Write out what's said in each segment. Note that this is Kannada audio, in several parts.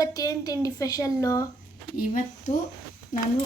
ಇವತ್ತೇನು ತಿಂಡಿ ಸ್ಪೆಷಲ್ಲು ಇವತ್ತು ನಾನು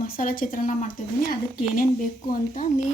ಮಸಾಲೆ ಚಿತ್ರಾನ್ನ ಮಾಡ್ತಿದ್ದೀನಿ. ಅದಕ್ಕೆ ಏನೇನು ಬೇಕು ಅಂತ ನೀ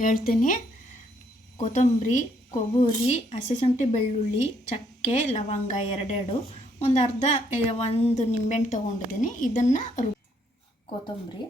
ಹೇಳ್ತೀನಿ. ಕೊತ್ತಂಬರಿ, ಕೊಬ್ಬರಿ ಹಸಿಶುಂಠಿ ಬೆಳ್ಳುಳ್ಳಿ, ಚಕ್ಕೆ, ಲವಂಗ ಎರಡೆರಡು. ಒಂದು ಅರ್ಧ ಒಂದು ನಿಂಬೆಹಣ್ಣು ತೊಗೊಂಡಿದ್ದೀನಿ. ಇದನ್ನು ರು ಕೊತ್ತಂಬರಿ.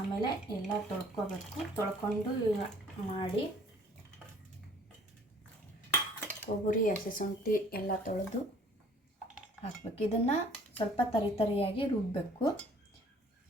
ಆಮೇಲೆ ಎಲ್ಲ ತೊಳ್ಕೊಬೇಕು. ತೊಳ್ಕೊಂಡು ಮಾಡಿ ಕೊಬ್ಬರಿ ಹಸಿಶುಂಠಿ ಎಲ್ಲ ತೊಳೆದು ಹಾಕ್ಬೇಕು. ಇದನ್ನು ಸ್ವಲ್ಪ ತರಿ ತರಿಯಾಗಿ ರುಬ್ಬಬೇಕು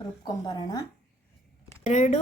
ರುಬ್ಕೊಂಬರೋಣ. ಎರಡು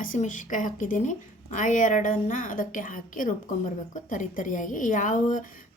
ಹಸಿಮೆಣ್ಸಿನ್ಕಾಯಿ ಹಾಕಿದ್ದೀನಿ. ಆ ಎರಡನ್ನು ಅದಕ್ಕೆ ಹಾಕಿ ರುಬ್ಕೊಂಬರ್ಬೇಕು ತರಿ ತರಿಯಾಗಿ. ಯಾವ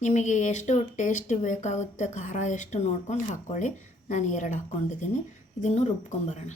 ನಿಮಗೆ ಎಷ್ಟು ಟೇಸ್ಟ್ ಬೇಕಾಗುತ್ತೆ ಖಾರ ಎಷ್ಟು ನೋಡ್ಕೊಂಡು ಹಾಕ್ಕೊಳ್ಳಿ. ನಾನು ಎರಡು ಹಾಕ್ಕೊಂಡಿದ್ದೀನಿ. ಇದನ್ನು ರುಬ್ಕೊಂಬರೋಣ.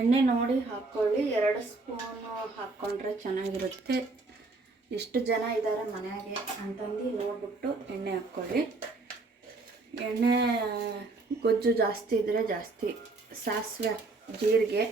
ಎಣ್ಣೆ ನೋಡಿ ಹಾಕ್ಕೊಳ್ಳಿ. ಎರಡು ಸ್ಪೂನು ಹಾಕ್ಕೊಂಡ್ರೆ ಚೆನ್ನಾಗಿರುತ್ತೆ. ಎಷ್ಟು ಜನ ಇದ್ದಾರೆ ಮನೆಯಾಗೆ ಅಂತಂದು ನೋಡ್ಬಿಟ್ಟು ಎಣ್ಣೆ ಹಾಕ್ಕೊಳ್ಳಿ. ಎಣ್ಣೆ ಗೊಜ್ಜು ಜಾಸ್ತಿ ಇದ್ದರೆ ಜಾಸ್ತಿ. ಸಾಸಿವೆ ಜೀರಿಗೆ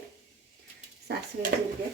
ಸಾಸಿವೆ ಜೀರಿಗೆ.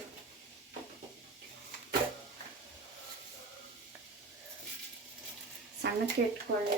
ಸಣ್ಣಕ್ಕೆ ಇಟ್ಕೊಳ್ಳಿ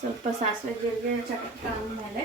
ಸ್ವಲ್ಪ ಸಾಸಿವೆ ಜೀರಿಗೆ ಚಕ್ಕ ಆದಮೇಲೆ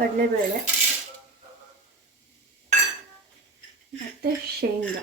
ಕಡಲೆಬೇಳೆ, ಮತ್ತು ಶೇಂಗಾ.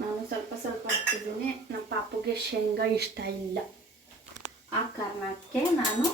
ನಾನು ಸ್ವಲ್ಪ ಸ್ವಲ್ಪ ಹಾಕ್ತಿದ್ದೀನಿ. ನಮ್ಮ ಪಾಪುಗೆ ಶೇಂಗಾ ಇಷ್ಟ ಇಲ್ಲ. ಆ ಕಾರಣಕ್ಕೆ ನಾನು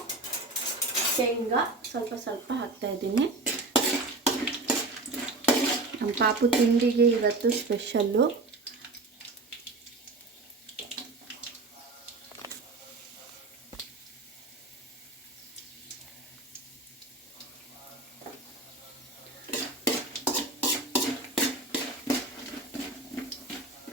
ಶೇಂಗಾ ಸ್ವಲ್ಪ ಸ್ವಲ್ಪ ಹಾಕ್ತಾಯಿದ್ದೀನಿ ನಮ್ಮ ಪಾಪು ತಿಂಡಿಗೆ ಇವತ್ತು ಸ್ಪೆಷಲ್ಲು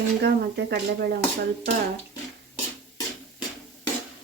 ಶೇಂಗಾ ಮತ್ತು ಕಡಲೆಬೇಳೆ ಒಂದು ಸ್ವಲ್ಪ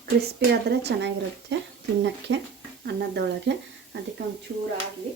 ಕ್ರಿಸ್ಪಿ ಆದರೆ ಚೆನ್ನಾಗಿರುತ್ತೆ ತಿನ್ನೋಕ್ಕೆ, ಅನ್ನದೊಳಗೆ. ಅದಕ್ಕೆ ಒಂದು ಚೂರು ಆಗಲಿ.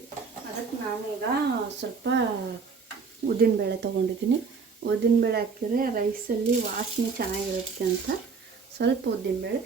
ಅದಕ್ಕೆ ನಾನೀಗ ಸ್ವಲ್ಪ ಉದ್ದಿನಬೇಳೆ ತೊಗೊಂಡಿದ್ದೀನಿ. ಉದ್ದಿನಬೇಳೆ ಹಾಕಿದ್ರೆ ರೈಸಲ್ಲಿ ವಾಸನೆ ಚೆನ್ನಾಗಿರುತ್ತೆ ಅಂತ. ಸ್ವಲ್ಪ ಉದ್ದಿನಬೇಳೆ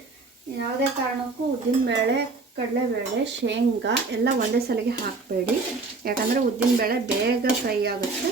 ಯಾವುದೇ ಕಾರಣಕ್ಕೂ ಉದ್ದಿನಬೇಳೆ ಕಡಲೆಬೇಳೆ, ಶೇಂಗಾ ಎಲ್ಲ ಒಂದೇ ಸಲಿಗೆ ಹಾಕಬೇಡಿ. ಯಾಕಂದರೆ ಉದ್ದಿನಬೇಳೆ ಬೇಗ ಫ್ರೈ ಆಗುತ್ತೆ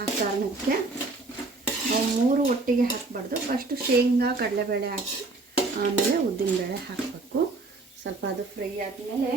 ಆ ಕಾರಣಕ್ಕೆ. ಮೂರು ಒಟ್ಟಿಗೆ ಹಾಕ್ಬಾರ್ದು. ಫಸ್ಟು ಶೇಂಗಾ, ಕಡಲೆಬೇಳೆ ಹಾಕಿ, ಆಮೇಲೆ ಉದ್ದಿನಬೇಳೆ ಹಾಕಬೇಕು. ಸ್ವಲ್ಪ ಅದು ಫ್ರೈ ಆದಮೇಲೆ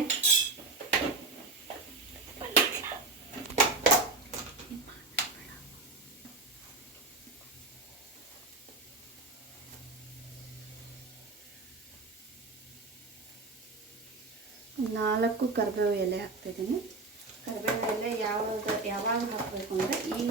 ನಾಲ್ಕು ಕರ್ಬೇವು ಎಲೆ ಹಾಕ್ತಿದ್ದೀನಿ. ಕರಿಬೇವು ಯಾವಾಗ ಯಾವಾಗ ಹಾಕಬೇಕು ಅಂದರೆ ಈ,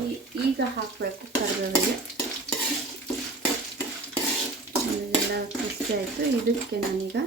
ಈಗ ಹಾಕಬೇಕು ಕರಿಬೇವು ಎಲೆ. ಎಲ್ಲ ಖುಷಿ ಆಯಿತು. ಇದಕ್ಕೆ ನಾನೀಗ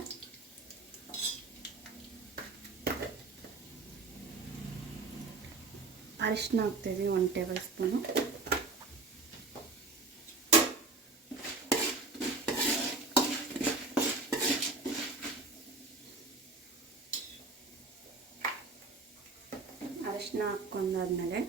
ಅರಿಶಿನ ಹಾಕ್ತೀವಿ ಒನ್ ಟೇಬಲ್ ಸ್ಪೂನು. ಅರಿಶಿನ ಹಾಕ್ಕೊಂಡಾದ್ಮೇಲೆ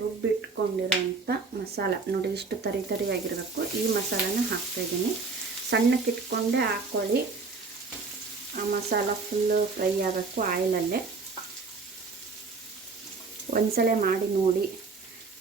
ರುಬ್ಬಿಟ್ಕೊಂಡಿರೋಂಥ ಮಸಾಲ. ನೋಡಿ ಇಷ್ಟು ತರಿ ತರಿಯಾಗಿರಬೇಕು. ಈ ಮಸಾಲನ ಹಾಕ್ತಾಯಿದ್ದೀನಿ ಸಣ್ಣಕ್ಕೆ ಇಟ್ಕೊಂಡೆ ಹಾಕ್ಕೊಳ್ಳಿ. ಆ ಮಸಾಲ ಫುಲ್ಲು ಫ್ರೈ ಆಗಬೇಕು ಆಯಿಲಲ್ಲೇ. ಒಂದ್ಸಲ ಮಾಡಿ ನೋಡಿ.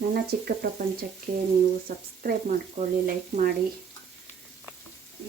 ನನ್ನ ಚಿಕ್ಕ ಪ್ರಪಂಚಕ್ಕೆ ನೀವು ಸಬ್ಸ್ಕ್ರೈಬ್ ಮಾಡ್ಕೊಳ್ಳಿ ಲೈಕ್ ಮಾಡಿ.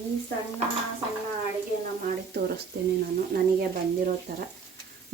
ಈ ಸಣ್ಣ ಸಣ್ಣ ಅಡುಗೆನ ಮಾಡಿ ತೋರಿಸ್ತೀನಿ ನಾನು. ನನಗೆ ಬಂದಿರೋ ಥರ.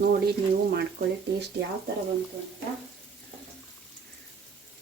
ನೋಡಿ, ನೀವು ಮಾಡ್ಕೊಳ್ಳಿ. ಟೇಸ್ಟ್ ಯಾವ ಥರ ಬಂತು ಅಂತ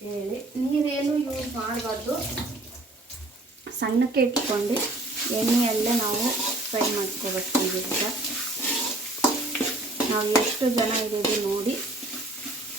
ಹೇಳಿ. ನೀರೇನು ಯೂಸ್ ಮಾಡಬಾರ್ದು. ಸಣ್ಣಕ್ಕೆ ಇಟ್ಕೊಂಡು ಎಣ್ಣೆಯಲ್ಲೇ ನಾವು ಫ್ರೈ ಮಾಡ್ಕೋಬೇಕು ಈಗ. ನಾವು ಎಷ್ಟು ಜನ ಇದ್ದೀವಿ ನೋಡಿ,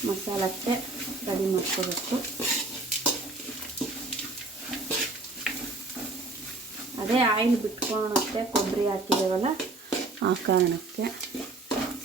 ಮಸಾಲಕ್ಕೆ ರೆಡಿ ಮಾಡ್ಕೋಬೇಕು. ಅದೇ ಆಯಿಲ್ ಬಿಟ್ಕೊಳೋಕ್ಕೆ ಕೊಬ್ಬರಿ ಹಾಕಿದ್ದೇವಲ್ಲ ಆ ಕಾರಣಕ್ಕೆ.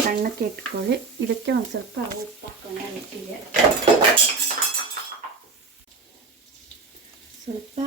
ಸಣ್ಣಕ್ಕೆ ಇಟ್ಕೊಳ್ಳಿ. ಇದಕ್ಕೆ ಒಂದು ಸ್ವಲ್ಪ ಉಪ್ಪು ಹಾಕೋಣ ರುಚಿಗೆ. ಸ್ವಲ್ಪ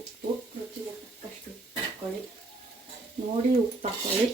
ಉಪ್ಪು, ರುಚಿಗೆ ತಕ್ಕಷ್ಟು ಉಪ್ಪು ಹಾಕ್ಕೊಳ್ಳಿ ನೋಡಿ ಉಪ್ಪು ಹಾಕ್ಕೊಳ್ಳಿ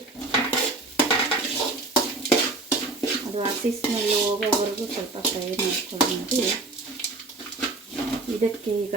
ಅದು ಹಸಿ ಹೋಗೋವರೆಗೂ ಸ್ವಲ್ಪ ಫ್ರೈ ಮಾಡ್ಕೊಂಡು ಇದಕ್ಕೆ ಈಗ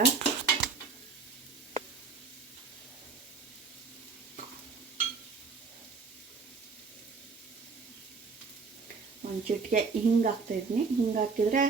ಚಿಟಿಕೆ ಹಿಂಗೆ ಹಾಕ್ತಾಯಿದ್ದೀನಿ ಹಿಂಗೆ ಹಾಕಿದರೆ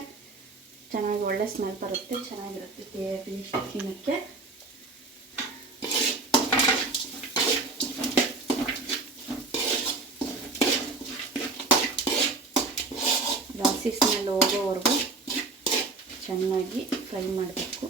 ಚೆನ್ನಾಗಿ ಒಳ್ಳೆ ಸ್ಮೆಲ್ ಬರುತ್ತೆ, ಚೆನ್ನಾಗಿರುತ್ತೆ ತಿನ್ನೋಕ್ಕೆ ಜಾಸ್ತಿ ಸ್ಮೆಲ್ ಹೋಗೋವರೆಗೂ ಚೆನ್ನಾಗಿ ಫ್ರೈ ಮಾಡಬೇಕು.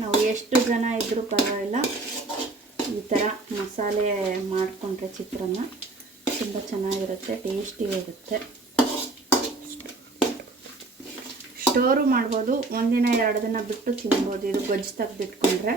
ನಾವು ಎಷ್ಟು ಜನ ಇದ್ದರೂ ಪರವಾಗಿಲ್ಲ. ಈ ಥರ ಮಸಾಲೆ ಮಾಡಿಕೊಂಡ್ರೆ ಚಿತ್ರಾನ್ನ ತುಂಬ ಚೆನ್ನಾಗಿರುತ್ತೆ ಟೇಸ್ಟಿ ಇರುತ್ತೆ. ಸ್ಟೋರು ಮಾಡ್ಬೋದು, ಒಂದಿನ ಎರಡು ದಿನ ಬಿಟ್ಟು ತಿನ್ಬೋದು. ಇದು ಗೊಜ್ಜು ತೆಗೆದಿಟ್ಕೊಂಡ್ರೆ.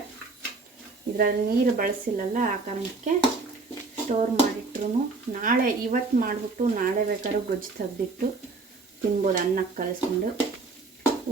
ಇದರಲ್ಲಿ ನೀರು ಬಳಸಿಲ್ಲಲ್ಲ, ಆ ಕಾರಣಕ್ಕೆ ಸ್ಟೋರ್ ಮಾಡಿಟ್ರು ನಾಳೆ ಇವತ್ತು ಮಾಡಿಬಿಟ್ಟು ನಾಳೆ ಬೇಕಾದ್ರೂ ಗೊಜ್ಜು ತೆಗೆದಿಟ್ಟು ತಿನ್ಬೋದು, ಅನ್ನಕ್ಕೆ ಕಲಿಸ್ಕೊಂಡು.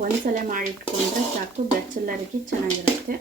ಒಂದ್ಸಲ ಮಾಡಿಟ್ಕೊಂಡ್ರೆ ಸಾಕು, ಬ್ಯಾಚುಲರಿಗೆ ಚೆನ್ನಾಗಿರುತ್ತೆ.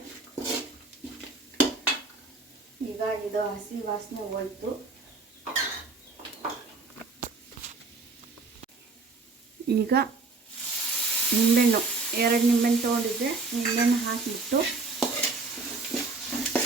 ಈಗ ಇದು ಹಸಿ ವಾಸನೆ ಹೋಯ್ತು. ಈಗ ನಿಂಬೆಹಣ್ಣು, ಎರಡು ನಿಂಬೆಹಣ್ಣು ತೊಗೊಂಡಿದ್ದೆ. ನಿಂಬೆಹಣ್ಣು ಹಾಕಿಬಿಟ್ಟು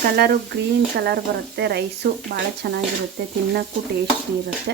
ಕಲರು ಗ್ರೀನ್ ಕಲರ್ ಬರುತ್ತೆ ರೈಸು ಭಾಳ ಚೆನ್ನಾಗಿರುತ್ತೆ, ತಿನ್ನೋಕ್ಕೂ ಟೇಸ್ಟಿ ಇರುತ್ತೆ,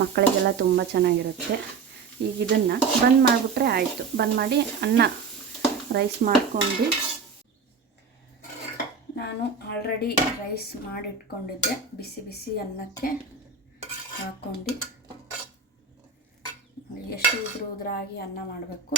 ಮಕ್ಕಳಿಗೆಲ್ಲ ತುಂಬ ಚೆನ್ನಾಗಿರುತ್ತೆ. ಈಗ ಇದನ್ನು ಬಂದ್ ಮಾಡಿಬಿಟ್ರೆ ಆಯಿತು. ಬಂದ್ ಮಾಡಿ ಅನ್ನ ರೈಸ್ ಮಾಡ್ಕೊಂಡು ನಾನು ಆಲ್ರೆಡಿ ರೈಸ್ ಮಾಡಿಟ್ಕೊಂಡಿದ್ದೆ. ಬಿಸಿ ಬಿಸಿ ಅನ್ನಕ್ಕೆ ಹಾಕ್ಕೊಂಡು. ಎಷ್ಟು ಉದ್ರ ಉದ್ರಾಗಿ ಅನ್ನ ಮಾಡಬೇಕು?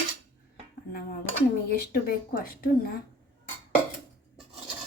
ಅನ್ನ ಮಾಡಬೇಕು ನಿಮಗೆ ಎಷ್ಟು ಬೇಕು ಅಷ್ಟನ್ನ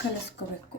ಕಲಿಸ್ಕೋಬೇಕು.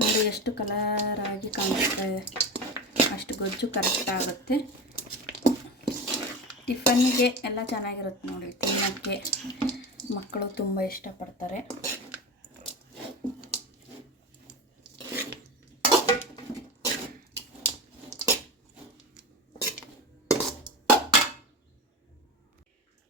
ನೋಡಿ ಎಷ್ಟು ಕಲರಾಗಿ ಕಾಣಿಸ್ತಾ ಇದೆ. ಅಷ್ಟು ಗೊಜ್ಜು ಕರೆಕ್ಟ್ ಆಗುತ್ತೆ. ಟಿಫನ್ಗೆ ಎಲ್ಲ ಚೆನ್ನಾಗಿರುತ್ತೆ ನೋಡಿ. ತಿನ್ನೋಕ್ಕೆ. ಮಕ್ಕಳು ತುಂಬ ಇಷ್ಟಪಡ್ತಾರೆ.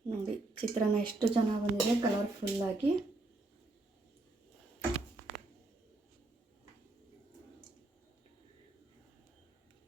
ನೋಡಿ ಚಿತ್ರಾನ್ನ ಎಷ್ಟು ಚೆನ್ನಾಗಿ ಬಂದಿದೆ ಕಲರ್ಫುಲ್ಲಾಗಿ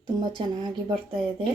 ತುಂಬ ಚೆನ್ನಾಗಿ ಬರ್ತಾ ಇದೆ.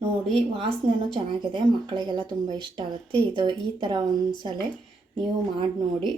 ನೋಡಿ, ವಾಸನೆನೂ ಚೆನ್ನಾಗಿದೆ. ಮಕ್ಕಳಿಗೆಲ್ಲ ತುಂಬ ಇಷ್ಟ ಆಗುತ್ತೆ. ಇದು ಈ ಥರ ಒಂದ್ಸಲ ನೀವು ಮಾಡಿ ನೋಡಿ.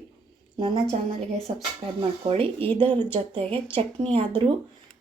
ನನ್ನ ಚಾನಲ್ಗೆ ಸಬ್ಸ್ಕ್ರೈಬ್ ಮಾಡ್ಕೊಳ್ಳಿ. ಇದರ ಜೊತೆಗೆ ಚಟ್ನಿ ಆದರೂ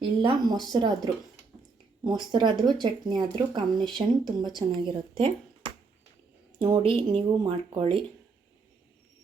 ಇಲ್ಲ ಮೊಸರಾದರೂ ಮೊಸರಾದರೂ ಚಟ್ನಿ ಆದರೂ ಕಾಂಬಿನೇಷನ್ ತುಂಬ ಚೆನ್ನಾಗಿರುತ್ತೆ. ನೋಡಿ, ನೀವು ಮಾಡ್ಕೊಳ್ಳಿ.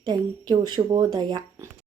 ಥ್ಯಾಂಕ್ ಯು ಶುಭೋದಯ.